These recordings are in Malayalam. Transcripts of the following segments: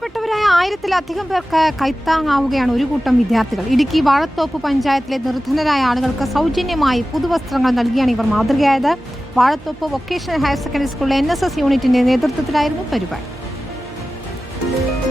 പാവപ്പെട്ടവരായ ആയിരത്തിലധികം പേർക്ക് കൈത്താങ്ങാവുകയാണ് ഒരു കൂട്ടം വിദ്യാർത്ഥികൾ. ഇടുക്കി വാഴത്തോപ്പ് പഞ്ചായത്തിലെ നിർധനരായ ആളുകൾക്ക് സൗജന്യമായി പുതുവസ്ത്രങ്ങൾ നൽകിയാണ് ഇവർ മാതൃകയായത്. വാഴത്തോപ്പ് വൊക്കേഷണൽ ഹയർ സെക്കൻഡറി സ്കൂളിലെ എൻ എസ് എസ് യൂണിറ്റിന്റെ നേതൃത്വത്തിലായിരുന്നു പരിപാടി.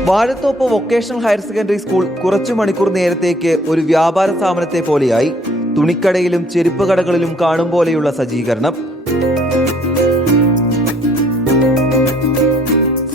Vazhathoppu vocational higher secondary school കുറച്ചു മണിക്കൂർ നേരത്തേക്ക് ഒരു വ്യാപാര സ്ഥാപനത്തെ പോലെയായി. തുണിക്കടയിലും ചെരുപ്പ് കടകളിലും കാണും പോലെയുള്ള സജ്ജീകരണം.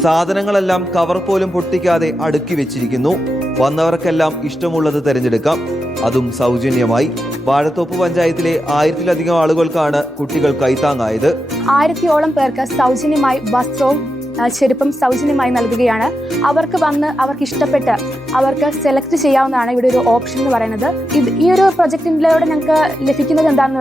സാധനങ്ങളെല്ലാം കവർ പോലും പൊട്ടിക്കാതെ അടുക്കി വെച്ചിരിക്കുന്നു. വന്നവർക്കെല്ലാം ഇഷ്ടമുള്ളത് തിരഞ്ഞെടുക്കാം. അതും സൗജന്യമായി. വാഴത്തോപ്പ് പഞ്ചായത്തിലെ ആയിരത്തിലധികം ആളുകൾക്കാണ് കുട്ടികൾ കൈത്താങ്ങായത്. ആയിരത്തിയോളം പേർക്ക് സൗജന്യമായി വസ്ത്രവും ചെരുപ്പും സൗജന്യമായി നൽകുകയാണ്. അവർക്ക് വന്ന് അവർക്ക് ഇഷ്ടപ്പെട്ട് അവർക്ക് സെലക്ട് ചെയ്യാവുന്നതാണ് ഇവിടെ ഒരു ഓപ്ഷൻ എന്ന് പറയുന്നത്. ഇത് ഈ ഒരു പ്രൊജക്റ്റിലൂടെ ഞങ്ങൾക്ക് ലഭിക്കുന്നത് എന്താണെന്ന്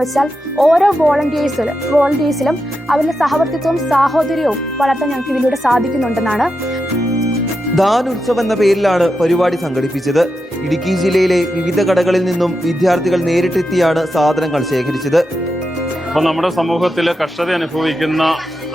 വെച്ചാൽ ഓരോ വോളണ്ടിയേഴ്സ് വോളണ്ടിയേഴ്സിലും അവരുടെ സഹവർത്തിത്വവും സാഹോദര്യവും വളർത്താൻ ഞങ്ങൾക്ക് ഇതിലൂടെ സാധിക്കുന്നുണ്ടെന്നാണ്. ദാൻ ഉത്സവ് എന്ന പേരിലാണ് പരിപാടി സംഘടിപ്പിച്ചത്. ഇടുക്കി ജില്ലയിലെ വിവിധ കടകളിൽ നിന്നും വിദ്യാർത്ഥികൾ നേരിട്ടെത്തിയാണ് സാധനങ്ങൾ ശേഖരിച്ചത്. അപ്പോൾ നമ്മുടെ സമൂഹത്തിൽ കഷ്ടത അനുഭവിക്കുന്ന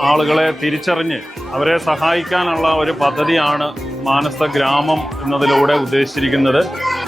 ആളുകളെ തിരിച്ചറിഞ്ഞ് അവരെ സഹായിക്കാനുള്ള ഒരു പദ്ധതിയാണ് മാനസ ഗ്രാമം എന്നതിലൂടെ ഉദ്ദേശിച്ചിരിക്കുന്നത്.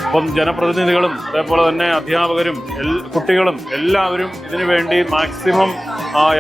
അപ്പം ജനപ്രതിനിധികളും അതേപോലെ തന്നെ അധ്യാപകരും കുട്ടികളും എല്ലാവരും ഇതിനു വേണ്ടി മാക്സിമം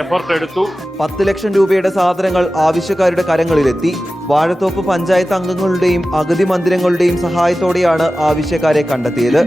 എഫർട്ട് എടുത്തു. പത്ത് ലക്ഷം രൂപയുടെ സാധനങ്ങൾ ആവശ്യക്കാരുടെ കരങ്ങളിലെത്തി. വാഴത്തോപ്പ് പഞ്ചായത്ത് അംഗങ്ങളുടെയും അഗതി മന്ദിരങ്ങളുടെയും സഹായത്തോടെയാണ് ആവശ്യക്കാരെ കണ്ടെത്തിയത്.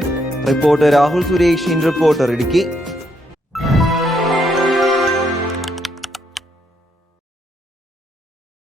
Reporter Rahul Suresh in reporter Idukki.